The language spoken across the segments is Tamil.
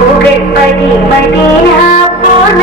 புகழ்படி மதீனா பூர்ண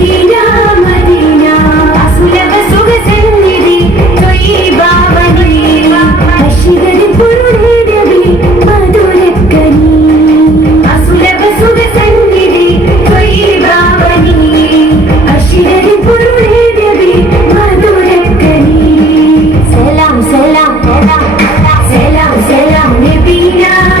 Se selam selam ne bina